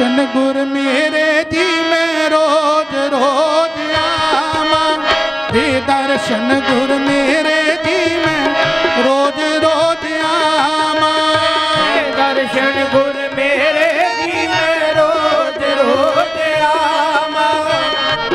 ਦਰਸ਼ਨ ਗੁਰ ਮੇਰੇ ਜੀ ਮੈਂ ਰੋਜ਼ ਰੋਜ਼ ਆਵਾਂ। ਦੇ ਦਰਸ਼ਨ ਗੁਰ ਮੇਰੇ ਜੀ ਮੈਂ ਰੋਜ਼ ਰੋਜ਼ ਆਵਾਂ। ਦਰਸ਼ਨ ਗੁਰ ਮੇਰੇ ਜੀ ਮੈਂ ਰੋਜ਼ ਰੋਜ਼ ਆਵਾਂ।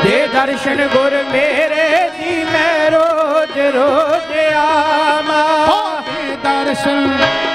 ਦੇ ਦਰਸ਼ਨ ਗੁਰ ਮੇਰੇ ਜੀ ਮੈਂ ਰੋਜ਼ ਰੋਜ਼ ਆਵਾਂ। ਦੇ ਦਰਸ਼ਨ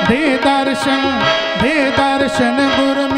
ਦੇ ਦਰਸ਼ਨ ਦੇ ਦਰਸ਼ਨ ਗੁਰ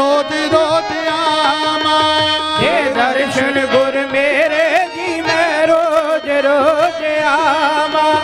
ਰੋਜ਼ ਰੋਜ਼ ਆਵਾਂ। ਦੇ ਦਰਸ਼ਨ ਗੁਰ ਮੇਰੇ ਜੀ ਮੈਂ ਰੋਜ਼ ਰੋਜ਼ ਆਵਾਂ।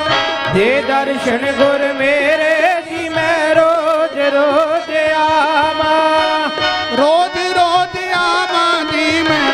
ਦੇ ਦਰਸ਼ਨ ਗੁਰ ਮੇਰੇ ਜੀ ਮੈਂ ਰੋਜ਼ ਰੋਜ਼ ਆਵਾਂ। ਰੋਜ਼ ਰੋਜ਼ ਆਵਾਂ ਜੀ ਮੈਂ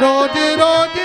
ਰੋਜ਼ ਰੋਜ਼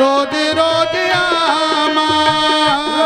ਰੋਜ਼ ਰੋਜ਼ ਆਵਾਂ।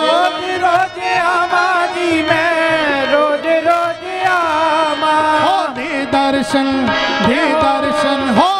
ਰੋਜ਼ ਰੋਜ਼ ਆਵਾਂ ਜੀ ਮੈਂ। ਰੋਜ਼ ਰੋਜ਼ ਆਵਾਂ। ਹੋ ਦੇ ਦਰਸ਼ਨ ਦੇ ਦਰਸ਼ਨ ਹੋ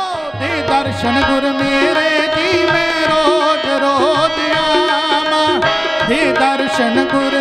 ਦੇ ਦਰਸ਼ਨ ਗੁਰ ਮੇਰੇ ਜੀ ਮੈਂ ਰੋਜ਼ ਰੋਜ਼ ਆਵਾਂ। ਦੇ ਦਰਸ਼ਨ ਗੁਰ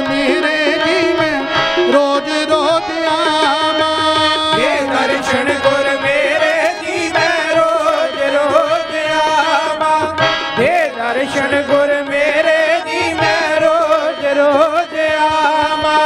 ਦਰਸ਼ਨ ਗੁਰ ਮੇਰੇ ਜੀ ਮੈਂ ਰੋਜ਼ ਰੋਜ਼ ਆਵਾਂ।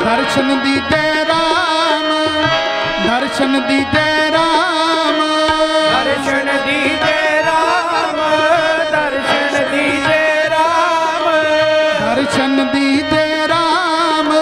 ਦਰਸ਼ਨ ਦੀ ਜੈ ਰਾਮ ਦਰਸ਼ਨ ਦੀ ਜੈ ਰਾਮ। ਦਰਸ਼ਨ ਦੀ ਜੈ ਰਾਮ ਦਰਸ਼ਨ ਦੀ ਜੈ ਰਾਮ। ਦਰਸ਼ਨ ਦੀ ਜੈ ਰਾਮ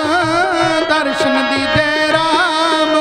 ਦਰਸ਼ਨ ਦੀ ਜੈ ਰਾਮ।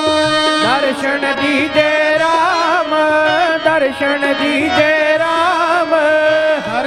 ਦਰਸ਼ਨ ਦੀ ਜੈ ਰਾਮ ਦਰਸ਼ਨ ਦੀ ਜੈ ਰਾਮ।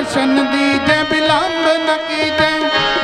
ਦਰਸ਼ਨ ਦੀ ਬਿਲੰਬ ਨ ਕੀਜੈ,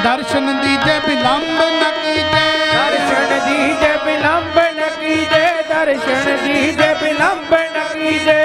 ਦਰਸ਼ਨ ਦੀ ਬਿਲੰਬ ਨ ਕੀਜੈ। ਦਰਸ਼ਨ ਦੀ ਬਿਲੰਬ ਨ ਕੀਜੇ, ਦਰਸ਼ਨ ਦੀ ਬਿਲੰਬ ਨ ਕੀਜੇ।